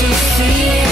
to see.